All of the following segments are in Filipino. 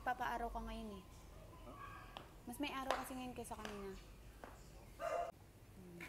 nagpapaaraw ka ngayon eh. Mas may araw kasi ngayon kaysa kanina. Hmm.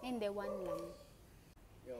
Hindi, one lang. Yo,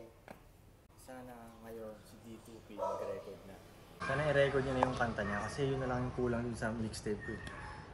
sana ngayon si D2P mag-record na. Sana i-record niya na yung kanta niya kasi yun na lang yung kulang dun sa mixtape ko. eh.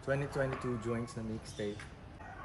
2022 joints na mixtape.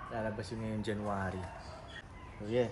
Lalabas yun ngayon January. So yeah.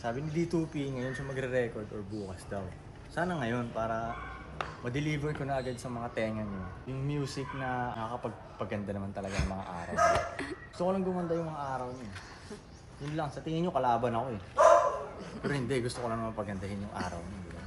Sabi ni D2P ngayon siya magre-record or bukas daw. Sana ngayon para ma-deliver ko na agad sa mga tenga niyo. Yung music na nakakapagpaganda naman talaga ng mga araw. Gusto ko lang gumanda yung mga araw niyo. Yun lang, sa tingin nyo kalaban ako eh. Pero hindi, gusto ko lang naman pagandahin yung araw ba?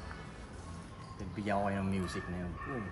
Nagbigyan ko kayo ng music na yun. Boom.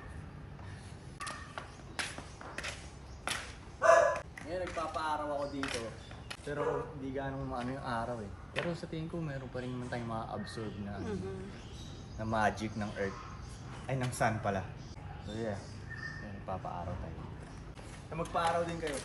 Ngayon nagpapaaraw ako dito. Pero hindi ganong maano yung araw eh. Pero sa tingin ko meron pa rin naman tayong ma-absorb na, na magic ng earth. Ay, ng sun pala. So yeah, Ngayon, nagpapaaraw tayo. Na magpaaraw din kayo.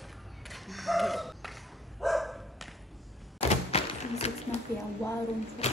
Physics Mafia, warong siya.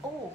Oh!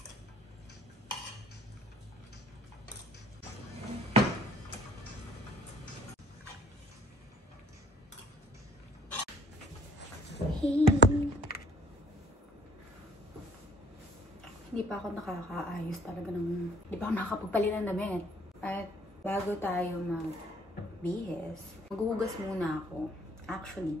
Hindi pa ako nakakaayos talaga ng... Hindi pa ako nakakapagpalit ng damit. At bago tayo mag-bihis, maghuhugas muna ako. Actually,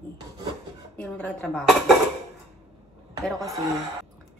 hindi naman talaga trabaho. Pero kasi,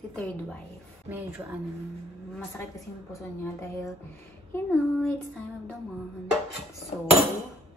si third wife, medyo ano, masakit kasi yung puso niya dahil, you know, it's time of the month. So,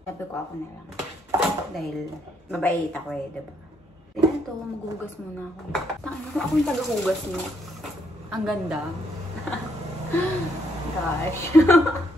sabi ko ako na lang. Dahil, mabait ako eh, diba? Ito, maghuhugas muna ako. Tangin ko, ako yung tagahugas niyo. Ang ganda. Gosh.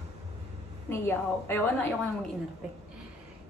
Naiya ako. Ayoko na, ayoko na mag-inarte.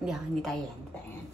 Hindi ako, hindi tayo yan, hindi tayo yan.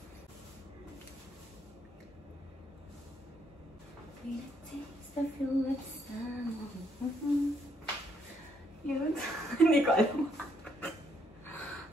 The fluid sound. Yun. hindi ko alam.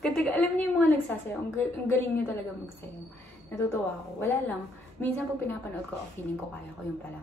Kasi alam niyo yung mga nagsasayaw, ang, ang galing niyo talaga magsayaw. Natutuwa ako. Wala lang. Minsan po pinapanood ko, oh, feeling ko kaya ko yung pala.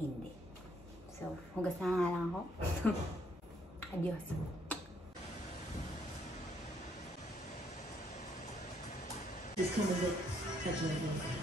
Hindi. So, hugas na nga lang ako. Adios. Just come and look at your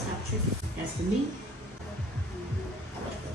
stop trip. As for me,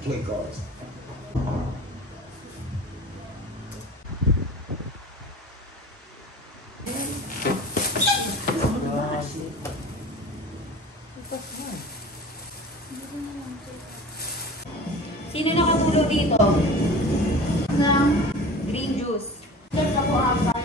play cards. Sino nakatulog dito? Na green juice. Third ako ata.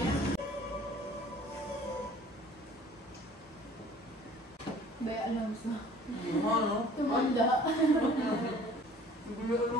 Bea Alonso. Tumanda. Sa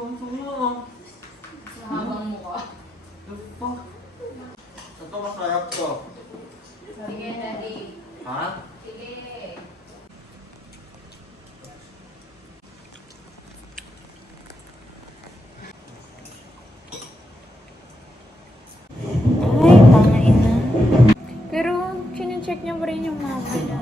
chinecheck niya pa rin yung mama niya.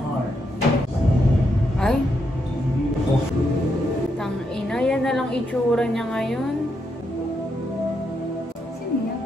Ay. Tangina, yan na lang itsura niya ngayon. Sino yan?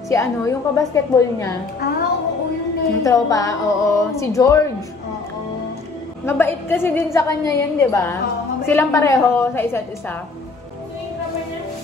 Si ano, yung kabasketball niya. Ah, oo, yun eh. Yung tropa, oo. Si George. Oo. Mabait kasi din sa kanya yan, di ba? Oo, mabait Silang pareho sa isa't isa.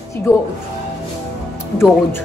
Si George. George.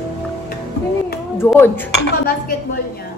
George. Yung pa-basketball niya.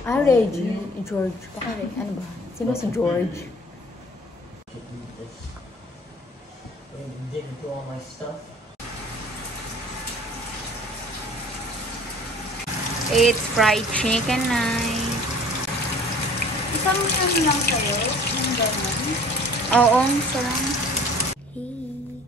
Ah, Reggie. George. Baka Reggie. Ano ba? Sino si George? Dig into all my stuff. It's fried chicken night. Isang ano lang sa'yo, yung gano'n. Oo, sarang. Hey.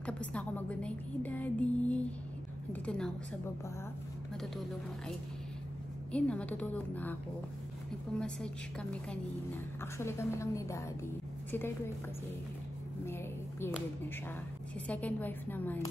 Tapos na ako mag-good night kay daddy. Nandito na ako sa baba. Matutulog na. Ay, yun na, matutulog na ako. Nagpamassage kami kanina. Actually, kami lang ni daddy. Si third wife kasi, may period na siya. Si second wife naman,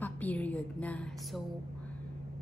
pa-period na. So,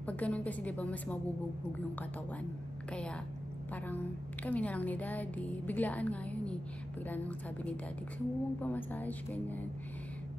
Pag ganun kasi, di ba, mas mabubugbog yung katawan. Kaya, parang kami na lang ni daddy. Biglaan nga yun eh. Biglaan lang sabi ni daddy, gusto mo magpamassage, ganyan.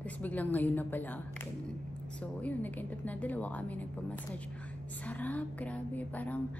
Tapos biglang ngayon na pala. Ganun. So, yun, nag-end up na dalawa kami nagpamassage. Sarap, grabe. Parang,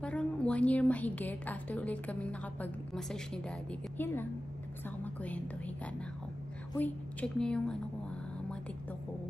parang one year mahigit after ulit kaming nakapag-massage ni daddy. Yan lang. Tapos ako magkwento, higa na ako. Uy, check niyo yung ano ko ah, mga TikTok ko.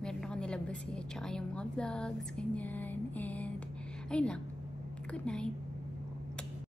Meron ako nilabas eh. Tsaka yung mga vlogs, ganyan. And, ayun lang. Good night.